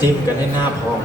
จิ้มกันให้หน้าพอง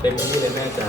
เต็มที่เลยแม่จ๋า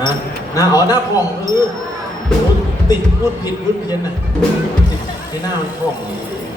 นะหน้าอ๋อหน้าพองเออโอ้ยติดพูดผิดพูดเพี้ยนน่ะติดที่หน้ามันพอง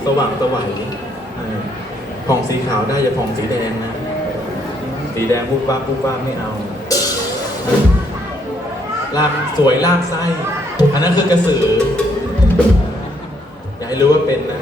สว่างสวัยเออผ่องสีขาวได้อย่าผ่องสีแดงนะ สีแดงปุ๊บป้าบปุ๊บป้าไม่เอาลากสวยลากไส้อันนั้นคือกระสือ อย่าให้รู้ว่าเป็นนะ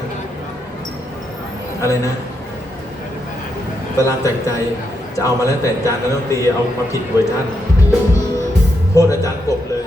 อะไรนะ ตารางจากใจจะเอามาแล้วแต่จานแล้วต้องตีเอามาผิดเวอร์ชันโทษอาจารย์กบเลย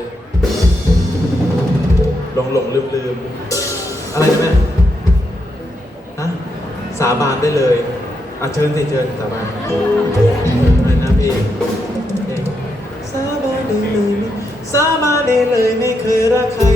หลงหลงลืมลืมอะไรนะแม่ฮะสาบานได้เลยอะเชิญสิเชิญสาบานอะไรนะพี่เพลงสาบานได้เลยไม่สาบานได้เลยไม่เคยรักใคา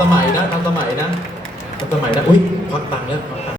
สมัยนะทันสมัยนะทันสมัยนะอุ้ยพักตังค์แล้วควักตังค์